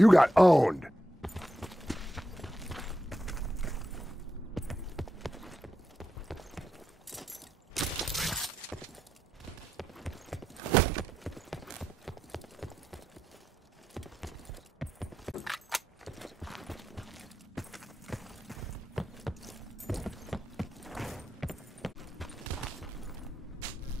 You got owned.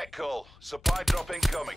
Net call. Supply drop incoming.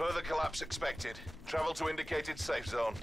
Further collapse expected. Travel to indicated safe zone.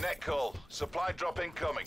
Net call. Supply drop incoming.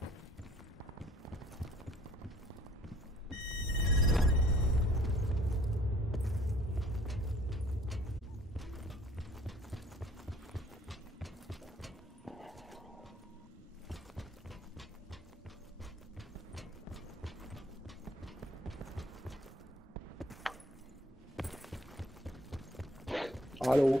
Alo.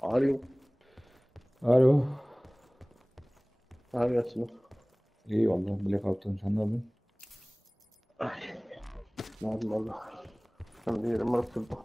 Alo. Alo. Ne yapıyorsunuz? İyi valla blackout'tan sen ne yapıyorsun? Ne yapayım valla. Ben bir yerime oturdum.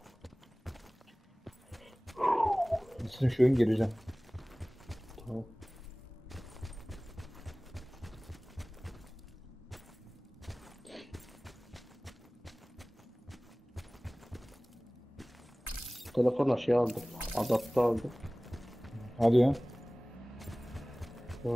Gitsin şu gireceğim. Tamam. Telefona şey aldım. Adapte aldım. Hadi ya. Hmm.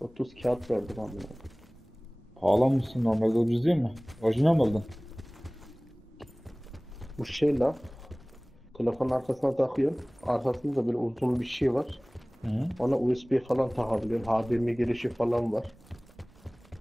Otuz kağıt verdim ama. Pahalı mısın? Normalde ucuz değil mi? Orijinal mı aldın? Bu şey la. Telefonun arkasına takıyorsun. Arkasında böyle uzun bir şey var. -hı. Ona USB falan takabiliyorsun. HDMI girişi falan var.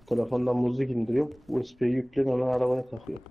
Telefondan müzik indiriyorum. USB'yi yüklüyorum onu arabaya takıyorum.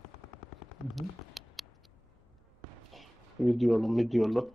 Videolu, videolu.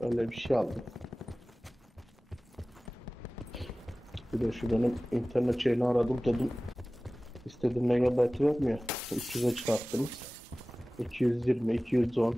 Öyle bir şey aldım. Bir de şu benim internet şeyini aradım dedim. İstediğim megabaytı vermiyor. 300'e çıkarttınız. 220, 210,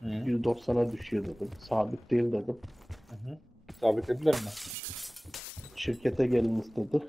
Hı. 190'a düşüyor dedim. Sabit değil dedim. Sabitlediler mi? Şirkete gelin istedi.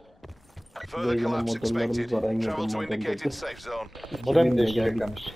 Further yeni modellerimiz var, en yakın model dedi. Modem 2000 değiştireceklermiş.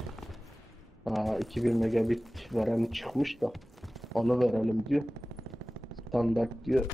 Aa, 2000 megabit veren çıkmış da onu verelim diyor. Standart diyor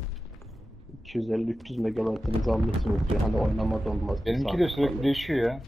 250-300 megabaytınızı alırsınız diyor. Hani oynamada olmaz. Benimki de sürekli değişiyor ya.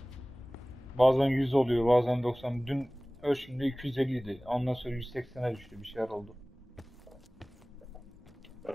Bazen 100 oluyor, bazen 90. Dün ölçümde 250 idi. Ondan sonra 180'e düştü. Bir şeyler oldu.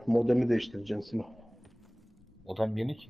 Modemi değiştireceksin Sinan. Modem yeni ki.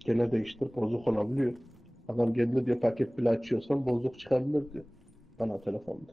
Gene değiştir bozuk olabiliyor. Adam geldi diyor paket bile açıyorsan bozuk çıkabilir diyor. Bana telefonda.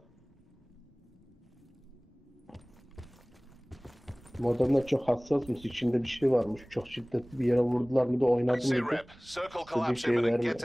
Modemler çok hassasmış. İçinde bir şey varmış. Çok şiddetli bir yere vurdular mı da oynadı See mıydı? rep. Circle bir collapse şey imminent. vermiyor.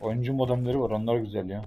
Oyuncu modemleri var. Onlar güzel ya.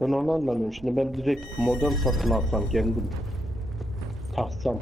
Ben onu anlamıyorum. Şimdi ben direkt modem satın alsam kendim. Taksam.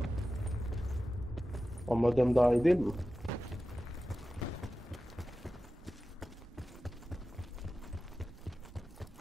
O modem daha iyi değil mi?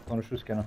Konuşuruz Kenan.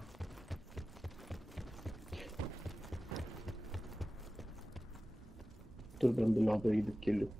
Dur ben bir lavaboya gidip geliyorum.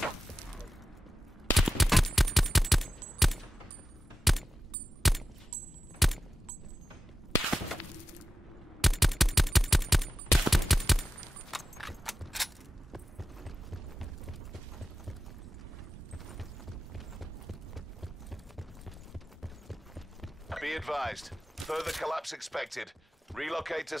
Advised. Further collapse expected. Relocate to...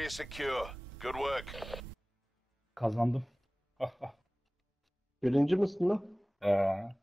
Area secure. Good work. Kazandım. Birinci misin lan? Ee,